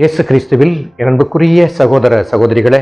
இயேசு கிறிஸ்துவில் அன்புக்குரிய சகோதர சகோதரிகளே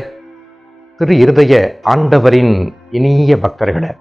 திரு இருதய ஆண்டவரின் இனிய பக்தர்களே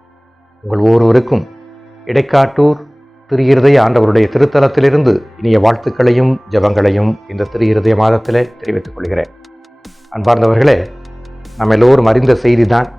உங்கள் ஒவ்வொருவருக்கும் இடைக்காட்டூர் திரு இருதய ஆண்டவருடைய திருத்தலத்திலிருந்து இனிய வாழ்த்துக்களையும் ஜெபங்களையும் இந்த திரு இருதய மாதத்திலே தெரிவித்துக் கொள்கிறேன். அன்பார்ந்தவர்களே நம்ம எல்லோரும் அறிந்த செய்திதான்.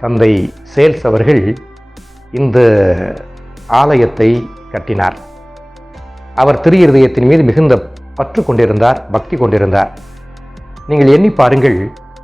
தந்தை சேல்ஸ் அவர்கள் இந்த ஆலயத்தை கட்டினார். அவர் திரு இருதயத்தின் மீது மிகுந்த பற்று கொண்டிருந்தார் பக்தி கொண்டிருந்தார். நீங்கள் எண்ணி பாருங்கள்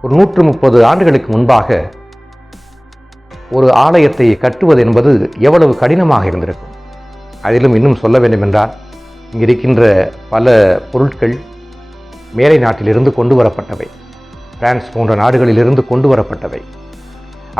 ஒரு நூற்று முப்பது ஆண்டுகளுக்கு முன்பாக ஒரு ஆலயத்தை கட்டுவது என்பது எவ்வளவு கடினமாக இருந்திருக்கும். அதிலும் இன்னும் சொல்ல வேண்டுமென்றால் இங்கே இருக்கின்ற பல பொருட்கள் மேலை நாட்டிலிருந்து கொண்டு வரப்பட்டவை. பிரான்ஸ் போன்ற நாடுகளிலிருந்து கொண்டு வரப்பட்டவை.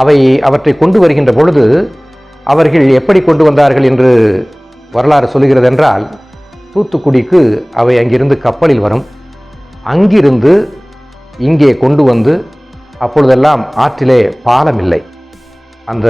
அவை அவற்றை கொண்டு வருகின்ற பொழுது அவர்கள் எப்படி கொண்டு வந்தார்கள் என்று வரலாறு சொல்கிறது என்றால் தூத்துக்குடிக்கு அவை அங்கிருந்து கப்பலில் வரும். அங்கிருந்து இங்கே கொண்டு வந்து அப்பொழுதெல்லாம் ஆற்றிலே பாலம் இல்லை. அந்த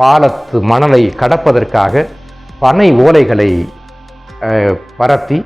பாலத்து மணலை கடப்பதற்காக பனை ஓலைகளை பரத்தி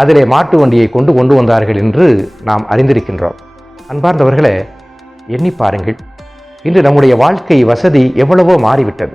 அதிலே மாட்டு வண்டியை கொண்டு கொண்டு வந்தார்கள் என்று நாம் அறிந்திருக்கின்றோம். அன்பார்ந்தவர்களே எண்ணி பாருங்கள். இன்று நம்முடைய வாழ்க்கை வசதி எவ்வளவோ மாறிவிட்டது.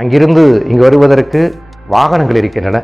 அங்கிருந்து இங்கு வருவதற்கு வாகனங்கள் இருக்கின்றன.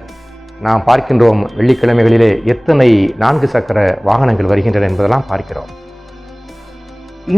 நாம் பார்க்கின்றோம் வெள்ளிக்கிழமைகளிலே எத்தனை நான்கு சக்கர வாகனங்கள் வருகின்றன என்பதெல்லாம் பார்க்கிறோம்.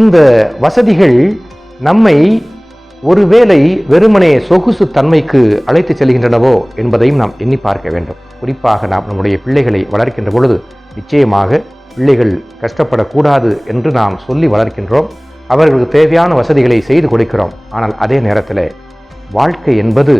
இந்த வசதிகள் நம்மை ஒருவேளை வெறுமனே சொகுசு தன்மைக்கு அழைத்து செல்கின்றனவோ என்பதையும் நாம் எண்ணி பார்க்க வேண்டும். குறிப்பாக நாம் நம்முடைய பிள்ளைகளை வளர்க்கின்ற பொழுது நிச்சயமாக பிள்ளைகள் கஷ்டப்படக்கூடாது என்று நாம் சொல்லி வளர்க்கின்றோம். அவர்களுக்கு தேவையான வசதிகளை செய்து கொடுக்கிறோம். ஆனால் அதே நேரத்தில் வாழ்க்கை என்பது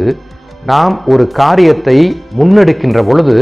நாம் ஒரு காரியத்தை முன்னெடுக்கின்ற பொழுது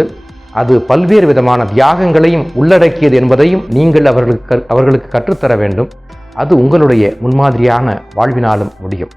அது பல்வேறு விதமான தியாகங்களையும் உள்ளடக்கியது என்பதையும் நீங்கள் அவர்களுக்கு அவர்களுக்கு கற்றுத்தர வேண்டும். அது உங்களுடைய முன்மாதிரியான வாழ்வினாலும் முடியும்.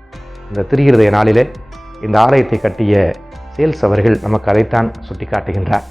இந்த திருகிருதய நாளிலே இந்த ஆலயத்தை கட்டிய சேல்ஸ் அவர்கள் நமக்கு அதைத்தான் சுட்டிக்காட்டுகின்றார்.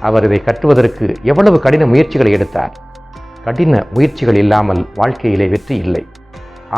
அவர் இதை கட்டுவதற்கு எவ்வளவு கடின முயற்சிகளை எடுத்தார். கடின முயற்சிகள் இல்லாமல் வாழ்க்கையிலே வெற்றி இல்லை.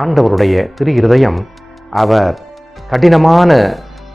ஆண்டவருடைய திரு இருதயம் அவர் கடினமான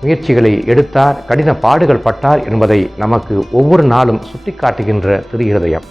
முயற்சிகளை எடுத்தார் கடின பாடுகள் பட்டார் என்பதை நமக்கு ஒவ்வொரு நாளும் சுட்டிக்காட்டுகின்ற திரு இருதயம்.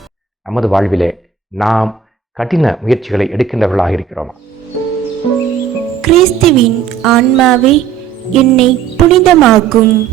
நமது வாழ்விலே நாம் கடின முயற்சிகளை எடுக்கின்றவர்களாக இருக்கிறோமா? கிறிஸ்துவின் ஆன்மாவே என்னை புனிதமாக்கும்.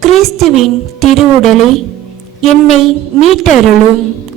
கிறிஸ்துவின் திருவுடலே என்னை மீட்டருளும்.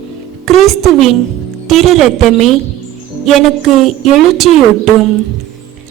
கிறிஸ்துவின் திரு ரத்தமே எனக்கு எழுச்சியூட்டும்.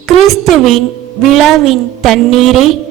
கிறிஸ்துவின் விழாவின் தண்ணீரே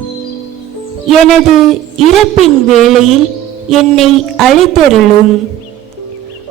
எனது இறப்பின் வேளையில் என்னை அழைத்தருளும்.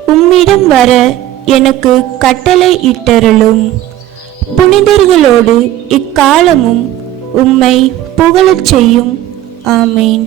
உம்மிடம் வர எனக்கு கட்டளை இட்டருளும். புனிதர்களோடு இக்காலமும் உம்மை புகழச் செய்யும். ஆமேன்.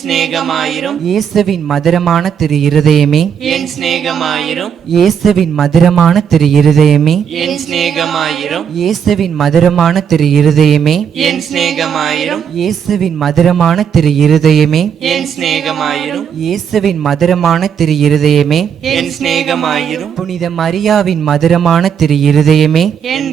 சிநேகமாயிரும் இயேசுவின் மதுரமான திரு இருதயமே. என் சிநேகமாயிரும் இயேசுவின் மதுரமான திரு இருதயமே. என் சிநேகமாயிரும் இயேசுவின் மதுரமான திரு இருதயமே. என் சிநேகமாயிரும் இயேசுவின் மதுரமான திரு இருதயமே. என் சிநேகமாயிரும் இயேசுவின் மதுரமான திரு இருதயமே. என் சிநேகமாயிரும் புனித மரியாவின் மதுரமான திரு இருதயமே. என்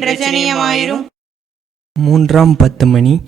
ரஜனியமாயிரும். மூன்றாம் பத்து மணி.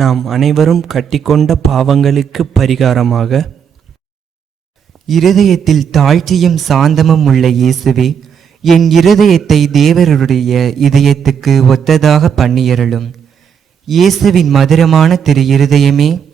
நாம் அனைவரும் கட்டிக்கொண்ட பாவங்களுக்கு பரிகாரமாக இருதயத்தில் தாழ்ச்சியும் சாந்தமும் உள்ள இயேசுவே என் இருதயத்தை தேவருடைய இதயத்துக்கு ஒத்ததாக பண்ணியருளும். இயேசுவின் மதுரமான திரு இருதயமே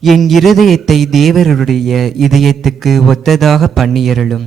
என் இருதயத்தை தேவருடைய இதயத்துக்கு ஒத்ததாக பண்ணியருளும்.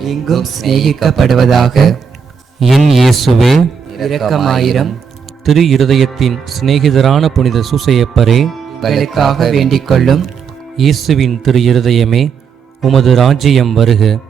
எங்கும் சிநேகிக்கப்படுவதாக என் இயேசுவே இரக்கமாயிரம் திரு இருதயத்தின் சிநேகிதரான புனித சூசையப்பரே எங்களுக்காக வேண்டிக் கொள்ளும் இயேசுவின் திரு இருதயமே உமது ராஜ்யம் வருக.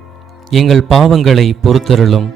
எங்கள் பாவங்களை பொறுத்தருளும்.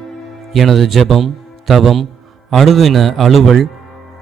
எனது ஜெபம் தவம் அணுதின அலுவல்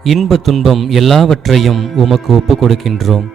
இன்ப துன்பம் எல்லாவற்றையும் உமக்கு ஒப்புக் கொடுக்கின்றோம்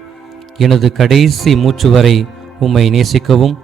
எனது கடைசி மூச்சு வரை உம்மை நேசிக்கவும்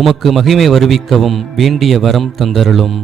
உமக்கு மகிமை வருவிக்கவும் வேண்டிய வரம் தந்தருளும்.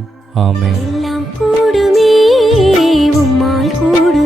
ஆமே எல்லாம் கூடுமே உம்மால் கூடுமே.